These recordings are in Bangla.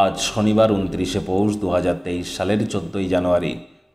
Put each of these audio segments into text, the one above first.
আজ শনিবার উনত্রিশে পৌষ দু হাজার তেইশ সালের চোদ্দোই জানুয়ারি।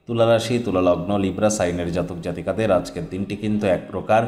তুলারাশি, তুলালগ্ন, লিব্রা, সাইনের জাতক জাতিকাদের আজকের দিনটি কিন্তু এক প্রকার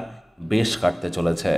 বেশ কাটতে চলেছে।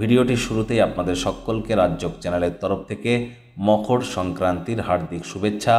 ভিডিওটির শুরুতেই আপনাদের সকলকে রাজ্যক চ্যানেলের তরফ থেকে মকর সংক্রান্তির হার্দিক শুভেচ্ছা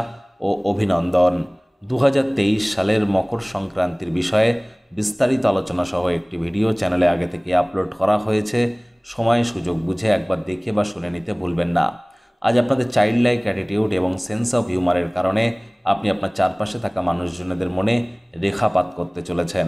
ও অভিনন্দন। দু হাজার তেইশ সালের মকর সংক্রান্তির বিষয়ে বিস্তারিত আলোচনা সহ একটি ভিডিও চ্যানেলে আগে থেকে আপলোড করা হয়েছে। সময়, সুযোগ বুঝে একবার দেখে বা শুনে নিতে ভুলবেন না। আজ আপনাদের চাইল্ড লাইক অ্যাটিটিউড এবং সেন্স অফ হিউমারের কারণে আপনি আপনার চারপাশে থাকা মানুষজনদের মনে রেখাপাত করতে চলেছেন।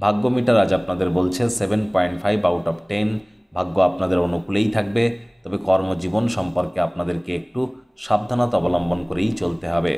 ভাগ্য মিটার আজ আপনাদের বলছে seven point five out of ten ভাগ্য আপনাদের অনুকূলেই থাকবে, তবে কর্মজীবন সম্পর্কে আপনাদেরকে একটু সাবধানতা অবলম্বন করেই চলতে হবে।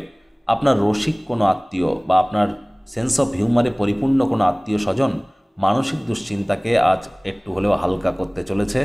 আপনার রসিক কোনো আত্মীয় বা আপনার সেন্স অফ হিউমারে পরিপূর্ণ কোনো আত্মীয় স্বজন মানসিক দুশ্চিন্তাকে আজ একটু হলেও হালকা করতে চলেছে।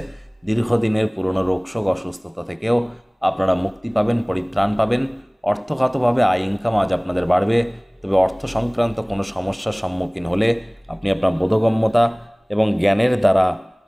দীর্ঘদিনের পুরনো রোগশোক অসুস্থতা থেকেও আপনারা মুক্তি পাবেন, পরিত্রাণ পাবেন। অর্থগতভাবে আয় ইনকাম আজ আপনাদের বাড়বে। তবে অর্থ সংক্রান্ত কোনো সমস্যার সম্মুখীন হলে আপনি আপনার বোধগম্যতা এবং জ্ঞানের দ্বারা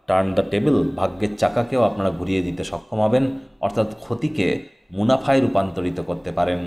টার্ন দ্য টেবিল ভাগ্যের চাকাকেও আপনারা ঘুরিয়ে দিতে সক্ষম হবেন। অর্থাৎ ক্ষতিকে মুনাফায় রূপান্তরিত করতে পারেন।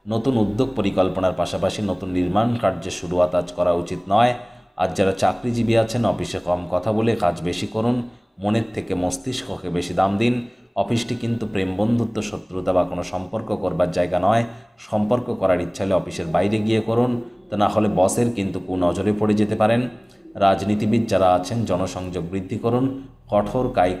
নতুন উদ্যোগ পরিকল্পনার পাশাপাশি নতুন নির্মাণ কার্যের শুরুয়াত আজ করা উচিত নয়। আজ যারা চাকরিজীবী আছেন, অফিসে কম কথা বলে কাজ বেশি করুন। মনের থেকে মস্তিষ্ককে বেশি দাম দিন। অফিসটি কিন্তু প্রেম, বন্ধুত্ব, শত্রুতা বা কোনো সম্পর্ক করবার জায়গা নয়। সম্পর্ক করার ইচ্ছা হলে অফিসের বাইরে গিয়ে করুন। তা না হলে বসের কিন্তু কুনজরে পড়ে যেতে পারেন। রাজনীতিবিদ যারা আছেন, জনসংযোগ বৃদ্ধি করুন। কঠোর, কায়িক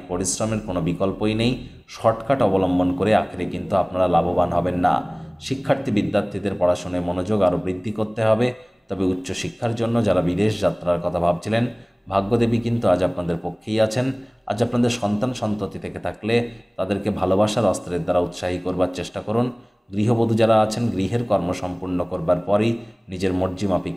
পরিশ্রমের কোনো বিকল্পই নেই। শর্টকাট অবলম্বন করে আখেরে কিন্তু আপনারা লাভবান হবেন না। শিক্ষার্থী বিদ্যার্থীদের পড়াশোনায় মনোযোগ আরও বৃদ্ধি করতে হবে। তবে উচ্চশিক্ষার জন্য যারা বিদেশ যাত্রার কথা ভাবছিলেন, ভাগ্যদেবী কিন্তু আজ আপনাদের পক্ষেই আছেন। আজ আপনাদের সন্তান সন্ততি থেকে থাকলে তাদেরকে ভালোবাসার অস্ত্রের দ্বারা উৎসাহী করবার চেষ্টা করুন। গৃহবধূ যারা আছেন, গৃহের কর্ম সম্পূর্ণ করবার পরই নিজের মর্জিমাফিক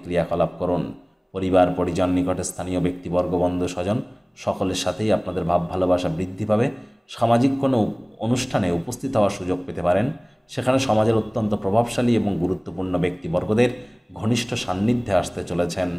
ক্রিয়াকলাপ করুন। পরিবার, পরিজন, নিকটে স্থানীয় ব্যক্তিবর্গ, বন্ধু, স্বজন, সকলের সাথেই আপনাদের ভাব ভালোবাসা বৃদ্ধি পাবে। সামাজিক কোনো অনুষ্ঠানে উপস্থিত হওয়ার সুযোগ পেতে পারেন। সেখানে সমাজের অত্যন্ত প্রভাবশালী এবং গুরুত্বপূর্ণ ব্যক্তিবর্গদের ঘনিষ্ঠ সান্নিধ্যে আসতে চলেছেন।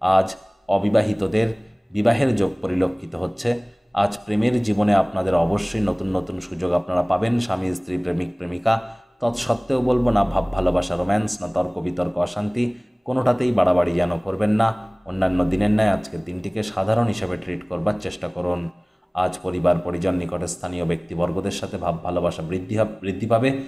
আজ অবিবাহিতদের বিবাহের যোগ পরিলক্ষিত হচ্ছে। আজ প্রেমের জীবনে আপনাদের অবশ্যই নতুন নতুন সুযোগ আপনারা পাবেন। স্বামী, স্ত্রী, প্রেমিক, প্রেমিকা। তৎসত্ত্বেও বলব না, ভাব, ভালোবাসা, রোম্যান্স, না তর্ক, বিতর্ক, অশান্তি। কোনোটাতেই বাড়াবাড়ি যেন করবেন না। অন্যান্য দিনের ন্যায় আজকের দিনটিকে সাধারণ হিসেবে ট্রিট করবার চেষ্টা করুন। আজ পরিবার পরিজন নিকটে স্থানীয় ব্যক্তিবর্গদের সাথে ভাব ভালোবাসা বৃদ্ধি বৃদ্ধি পাবে।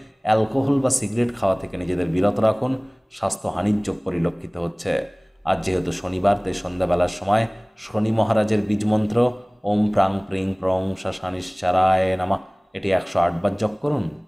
অ্যালকোহল বা সিগারেট খাওয়া থেকে নিজেদের বিরত রাখুন। স্বাস্থ্যহানির যোগ পরিলক্ষিত হচ্ছে। আজ যেহেতু শনিবার, তাই সন্ধ্যাবেলার সময় শনি মহারাজের বীজমন্ত্র ওম প্রাং প্রিং প্রং শাসানিশ্চারায় নামা, এটি একশো আটবার জপ করুন।